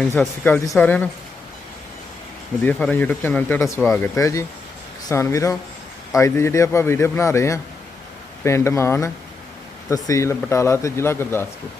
ਹਾਂਜੀ, ਸਤਿ ਸ਼੍ਰੀ ਅਕਾਲ ਜੀ ਸਾਰਿਆਂ ਨੂੰ। ਵਧੀਆ ਫਾਰਮ YouTube ਚੈਨਲ ਤੇ ਤੁਹਾਡਾ ਸਵਾਗਤ ਹੈ ਜੀ। ਕਿਸਾਨ ਵੀਰੋ, ਅੱਜ ਦੀ ਜਿਹੜੀ ਆਪਾਂ ਵੀਡੀਓ ਬਣਾ ਰਹੇ ਹਾਂ, ਪਿੰਡ ਮਾਨ, ਤਹਿਸੀਲ ਬਟਾਲਾ ਤੇ ਜ਼ਿਲ੍ਹਾ ਗੁਰਦਾਸਪੁਰ।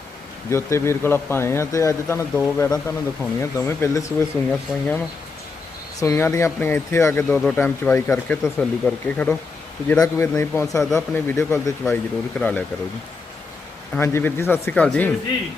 ਜੋਤੇ ਵੀਰ ਕੋਲ ਆਪਾਂ ਆਏ ਆ ਤੇ ਅੱਜ ਤੁਹਾਨੂੰ ਦੋ ਵੈੜਾਂ ਤੁਹਾਨੂੰ ਦਿਖਾਉਣੀਆਂ, ਦੋਵੇਂ ਪਹਿਲੇ ਸੂਏ ਸੂਈਆਂ ਸੂਈਆਂ ਵਾ। ਸੂਈਆਂ ਦੀਆਂ ਆਪਣੀਆਂ ਇੱਥੇ ਆ ਕੇ ਦੋ ਦੋ ਟਾਈਮ ਚਵਾਈ ਕਰਕੇ ਤਸੱਲੀ ਕਰਕੇ ਖੜੋ। ਤੇ ਜਿਹੜਾ ਕੋਈ ਵੀਰ ਨਹੀਂ ਪਹੁੰਚ ਸਕਦਾ, ਆਪਣੀ ਵੀਡੀਓ ਕਾਲ ਤੇ ਚਵਾਈ ਜ਼ਰੂਰ ਕਰਾ ਲਿਆ ਕਰੋ ਜੀ। ਹਾਂਜੀ ਵੀਰ ਜੀ। ਸਤਿ ਸ਼੍ਰੀ ਅਕਾਲ ਜੀ।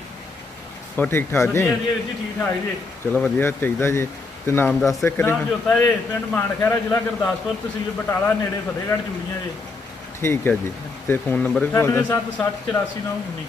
ਹੋ ਠੀਕ ਠਾਕ ਜੀ? ਵਧੀਆ ਜੀ ਜੀ ਠੀਕ ਠਾਕ ਜੀ। ਚਲੋ ਵਧੀਆ ਚਾਹੀਦਾ ਜੀ। ਤੇ ਨਾਮ ਦੱਸ ਦੇ ਕਰੀ ਨਾਮ ਜੋਤਾ ਜੀ ਪਿੰਡ ਮਾਨਖੈਰਾ ਜ਼ਿਲ੍ਹਾ ਗੁਰਦਾਸਪੁਰ ਤਹਿਸੀਲ ਬਟਾਲਾ ਨੇੜੇ ਫਤਿਹਗੜ੍ਹ ਚੂੜੀਆਂ ਜੀ। ਠੀਕ ਹੈ ਜੀ। ਤੇ ਫੋਨ ਨੰਬਰ ਵੀ ਬੋਲ ਦਿਓ। 9760849919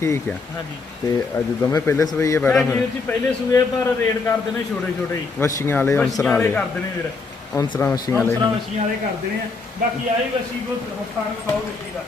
ਠੀਕ ਹੈ। ਹਾਂਜੀ। ਤੇ ਅੱਜ ਦੋਵੇਂ ਪਹਿਲੇ ਸਵੇਈ ਹੈ ਬੈਠਾ ਵੀਰ ਜੀ ਪਹਿਲੇ ਸੂਏ ਪਰ ਰੇਡ ਕਰਦੇ ਨੇ ਛੋਟੇ ਛੋਟੇ ਹੀ ਵਸ਼ੀਆਂ ਵਾਲੇ ਅੰਸਰਾਂ ਵਾਲੇ ਕਰਦੇ ਨੇ ਵੀਰ। ਅੰਸਰਾਂ ਵਸ਼ੀਆਂ ਵਾਲੇ। ਅੰਸਰਾਂ ਵਸ਼ੀਆਂ ਵਾਲੇ ਕਰਦੇ ਨੇ। ਬਾਕੀ ਆਈ ਵਸ਼ੀ ਕੋ ਹੱਥਾਂ ਨੂੰ ਖਾਓ ਵਿੱਚੀ ਦਾ।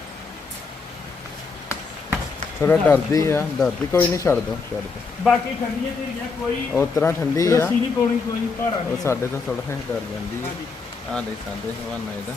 ਥੋੜਾ ਡਰਦੀ ਆ ਡਰਦੀ ਕੋਈ ਨਹੀਂ ਛੱਡ ਦੋ ਛੱਡ ਦੋ। ਬਾਕੀ ਠੰਡੀਆਂ ਧੀਰੀਆਂ ਕੋਈ ਉਹ ਤਰ੍ਹਾਂ ਠੰਡੀ ਆ। ਰੱਸੀ ਨਹੀਂ ਪਾਉਣੀ ਕੋਈ ਭਾਰਾ ਉਹ ਨਹੀਂ ਸਾਡੇ ਤੋਂ ਥੋੜਾ ਜਿਹਾ ਡਰ ਜਾਂਦੀ ਆ। ਆ ਦੇ ਸਾਡੇ ਹਵਾਨਾ ਇਹਦਾ।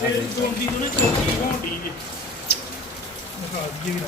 ਤੇ ਗੋਂਦੀ ਤੋਂ ਨਾ ਚੌਕੀ ਹੋਣੀ ਜੀ। ਹਾਂ ਜੀ ਵੀਰ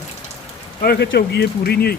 ਆਹ ਕਿ ਚੌਗੀ ਇਹ ਪੂਰੀ ਨਹੀਂ ਹੋਈ।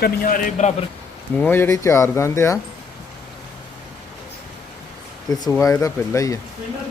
ਕੰਨੀਆਂ ਰੇ ਬਰਾਬਰ। ਮੂੰਹੋਂ ਜਿਹੜੀ ਚਾਰ ਦੰਦ ਆ ਤੇ ਸੂਆ ਇਹਦਾ ਪਹਿਲਾ ਹੀ ਆ। ਪਹਿਲਾਂ।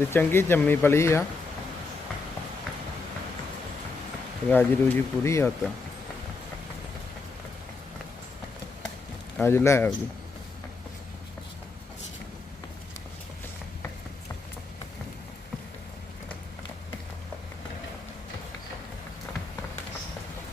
ਤੇ ਚੰਗੀ ਜੰਮੀ ਪਲੀ ਆ। ਰਾਜੀ ਰੂਜੀ ਪੂਰੀ ਆ ਤਾਂ। ਅੱਜ ਲੈ ਆਓ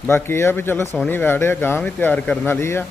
ਬਾਕੀ ਇਹ ਆ ਵੀ ਚਲੋ ਸੋਹਣੀ ਵੈੜ ਆ ਗਾਂ ਵੀ ਤਿਆਰ ਕਰਨ ਵਾਲੀ ਆ।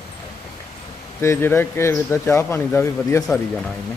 ਤੇ ਜਿਹੜਾ ਕਿ ਦਾ ਚਾਹ ਪਾਣੀ ਦਾ ਵੀ ਵਧੀਆ ਸਾਰੀ ਜਾਣਾ ਇਹਨੇ।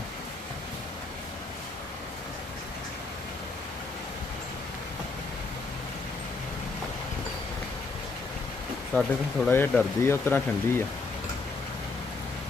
ਸਾਡੇ ਤੋਂ ਥੋੜਾ ਜਿਹਾ ਡਰਦੀ ਆ ਉਤਰਾ ਠੰਡੀ ਆ।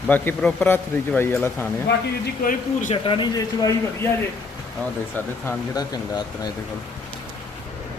ਬਾਕੀ ਪ੍ਰੋਪਰ ਹੱਥ ਦੀ ਚਵਾਈ ਵਾਲਾ ਥਾਣ ਆ। ਬਾਕੀ ਵੀਰ ਜੀ ਕੋਈ ਭੂਰ ਛੱਟਾ ਨਹੀਂ ਜੇ ਚਵਾਈ ਵਧੀਆ ਜੇ। ਆਹ ਦੇਖ ਸਕਦੇ ਥਾਣ ਜਿਹੜਾ ਚੰਗਾ ਉਤਰਾ ਇਹਦੇ ਕੋਲ।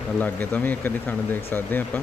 ਤਾਂ ਲਾਗੇ ਤਾਂ ਵੀ ਇੱਕ ਦੀ ਥਾਣ ਦੇਖ ਸਕਦੇ ਆ ਆਪਾਂ।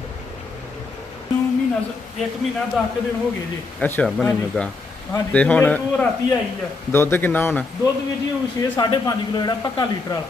ਨੂੰ ਮਹੀਨਾ ਇੱਕ ਮਹੀਨਾ 10 ਕੁ ਦਿਨ ਹੋ ਗਏ ਜੇ। ਅੱਛਾ ਬਣੀ ਹਾਂਜੀ। ਲਗਾ ਹਾਂਜੀ ਤੇ ਹੁਣ- ਉਹ ਰਾਤੀ ਆਈ ਆ। ਦੁੱਧ ਕਿੰਨਾ ਹੋਣਾ? ਦੁੱਧ ਵੀਰ ਜੀ 6 5.5 ਕਿਲੋ ਜਿਹੜਾ ਪੱਕਾ ਲੀਟਰ ਵਾਲਾ।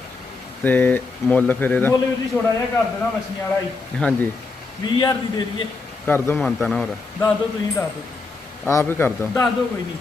ਤੇ ਮੁੱਲ ਫਿਰ ਇਹਦਾ? ਮੁੱਲ ਵੀਰ ਜੀ ਛੋੜਾ ਜਿਹਾ ਕਰ ਦੇਣਾ ਮੱਛੀਆਂ ਵਾਲਾ ਹੀ। ਹਾਂਜੀ। 20000 ਦੀ ਦੇ ਦਈਏ। ਕਰ ਦੋ ਮੰਨਤਾ ਨਾ ਹੋਰ। ਦੱਸ ਦਿਓ ਤੁਸੀਂ ਦੱਸ ਦਿਓ ਆਪ ਹੀ ਕਰ ਦੋ। ਦੱਸ ਦਿਓ ਕੋਈ ਨਹੀਂ।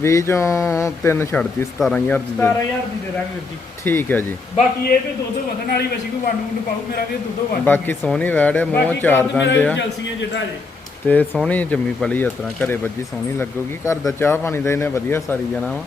20 ਚੋਂ ਤਿੰਨ ਛੱਡਤੀ 17000 ਦੀ ਦੇ। 17000 ਦੀ ਦੇ ਦਾਂਗੇ ਵੀਰ ਜੀ। ਠੀਕ ਹੈ ਜੀ। ਬਾਕੀ ਇਹ ਤੇ ਦੁੱਧ ਵਧਣ ਵਾਲੀ ਵਸੀ ਕੋ ਵੰਡ ਵੰਡ ਪਾਉ ਮੇਰਾ ਵੀ ਦੁੱਧ ਵੱਧ ਬਾਕੀ ਸੋਹਣੀ ਵੈੜ ਹੈ ਮੂੰਹ ਚਾਰ ਮੇਰਾ ਦੰਦ ਆ। ਜਲਸੀਆਂ ਜੇ। ਤੇ ਸੋਹਣੀ ਜੰਮੀ ਪਲੀ ਇਸ ਤਰ੍ਹਾਂ ਘਰੇ ਵੱਜੀ ਸੋਹਣੀ ਲੱਗੂਗੀ। ਘਰ ਦਾ ਚਾਹ ਪਾਣੀ ਦਾ ਇਹਨੇ ਵਧੀਆ ਸਾਰੀ ਜਾਣਾ ਵਾ।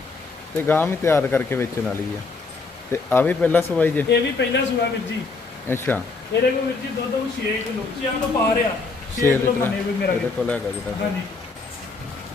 ਤੇ ਗਾਂ ਵੀ ਤਿਆਰ ਕਰਕੇ ਵੇਚਣ ਵਾਲੀ ਆ। ਤੇ ਆ ਵੀ ਪਹਿਲਾ ਸਵਾਈ ਜੇ। ਇਹ ਵੀ ਪਹਿਲਾ ਸੂਆ ਵੀਰ ਜੀ। ਅੱਛਾ। ਇਹਦੇ ਕੋਲ ਵੀਰ ਜੀ ਦੁੱਧ ਉਹ 6 ਕਿਲੋ ਤੋਂ ਪਾ ਰਿਆ 6 6 ਕਿਲੋ ਮੰਨੇ ਵੀ ਮੇਰਾ ਇਹਦੇ ਵੀਰ। ਕੋਲ ਹੈਗਾ ਜਿਹੜਾ ਹਾਂਜੀ।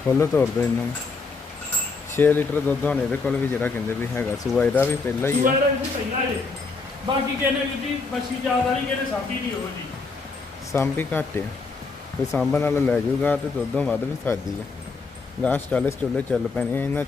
ਫੁੱਲ ਤੋੜ ਦੋ ਇਹਨਾਂ। ਨੂੰ 6 ਲੀਟਰ ਦੁੱਧ ਹੁਣ ਇਹਦੇ ਕੋਲ ਵੀ ਜਿਹੜਾ ਕਹਿੰਦੇ ਵੀ ਹੈਗਾ। ਸੂਆ ਇਹਦਾ ਵੀ ਪਹਿਲਾ ਹੀ ਜੇ ਬਾਕੀ ਕਹਿੰਦੇ ਵੀਰ ਜੀ ਮੱਛੀ ਜ਼ਿਆਦਾ ਨਹੀਂ ਕਹਿੰਦੇ ਸਾਂਭੀ ਨਹੀਂ ਹੋ ਜੀ। ਸਾਂਭੀ ਘੱਟ ਆ ਕੋਈ ਸਾਂਭਣ ਨਾਲ ਲੈ ਜਾਊਗਾ ਤੇ ਦੁੱਧੋਂ ਵੱਧ ਵੀ ਸਕਦੀ ਆ ਗਾਂ ਸਟਾਲੇ ਸਟੁੱਲੇ ਚੱਲ ਪੈਣੇ ਇਹਨਾਂ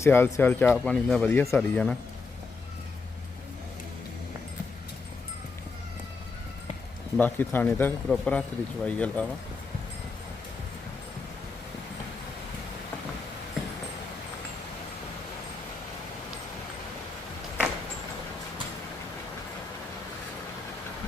ਸਿਆਲ ਸਿਆਲ ਚਾਹ ਪਾਣੀ ਦਾ ਵਧੀਆ ਸਾਰੀ ਜਾਣਾ। ਬਾਕੀ ਥਾਣੇ ਦਾ ਵੀ ਪ੍ਰੋਪਰ ਹੱਥ ਦੀ ਚਵਾਈ ਵਾਲਾ ਵਾ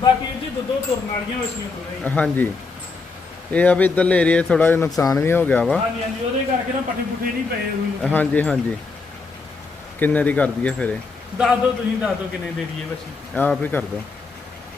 ਬਾਕੀ ਜੀ ਦੁੱਧੋਂ ਤੁਰਨ ਵਾਲੀਆਂ ਵਸੀਆਂ ਤੁਰੇ ਹਾਂਜੀ। ਇਹ ਆ ਵੀ ਇੱਧਰਲੇ ਏਰੀਏ ਥੋੜਾ ਜਿਹਾ ਨੁਕਸਾਨ ਵੀ ਹੋ ਗਿਆ ਵਾ। ਹਾਂਜੀ ਹਾਂਜੀ ਉਹਦੇ ਕਰਕੇ ਨਾ ਪੱਟੀ ਪੁੱਠੇ ਨਹੀਂ ਪਏ ਹੋਏ ਹਾਂਜੀ ਹਾਂਜੀ। ਕਿੰਨੇ ਦੀ ਕਰਦੀ ਹੈ ਫਿਰ ਇਹ? ਦੱਸ ਦਿਓ ਤੁਸੀਂ ਦੱਸ ਦਿਓ ਕਿੰਨੇ ਦੇ ਦਈਏ ਵਸੀ ਆਪ ਹੀ ਕਰ ਦੋ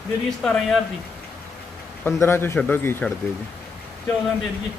ਦੇ ਦਈਏ 17000 ਦੀ। 15 ਚੋਂ ਛੱਡੋ ਕੀ ਛੱਡ ਦਿਓ ਜੀ। 14 ਦੇ ਦਈਏ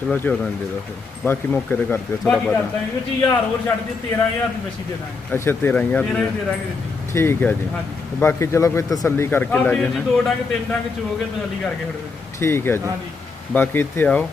ਚਲੋ 14 ਦੇ ਦਿਓ ਫਿਰ। ਬਾਕੀ ਮੌਕੇ ਤੇ ਕਰ ਦਿਓ ਥੋੜਾ ਬਾਕੀ ਕਰ ਬਹੁਤਾ ਦਾਂਗੇ ਵੀਰ ਜੀ 1000 ਹੋਰ ਛੱਡ ਦੇ 13000 ਦੀ ਵਸੀ ਦੇ ਦਾਂਗੇ। ਅੱਛਾ 13000 13 ਦੀ। ਦੇ ਦਾਂਗੇ ਵੀਰ ਜੀ। ਠੀਕ ਹੈ ਜੀ। ਹਾਂਜੀ। ਤੇ ਬਾਕੀ ਚਲੋ ਕੋਈ ਤਸੱਲੀ ਕਰਕੇ ਆਹ ਲੈ ਵੀਰ ਜੀ ਜਾਣਾ ਦੋ ਡੰਗ ਤਿੰਨ ਡੰਗ ਚੋਗੇ ਤਸੱਲੀ ਕਰਕੇ ਖੜੋ ਠੀਕ ਹੈ ਜੀ। ਹਾਂਜੀ। ਬਾਕੀ ਇੱਥੇ ਆਓ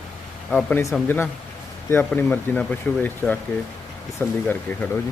ਆਪਣੀ ਸਮਝਣਾ ਤੇ ਆਪਣੀ ਮਰਜ਼ੀ ਨਾਲ ਪਸ਼ੂ ਵੇਚ ਚਾ ਕੇ ਤਸੱਲੀ ਕਰਕੇ ਖੜੋ ਜੀ।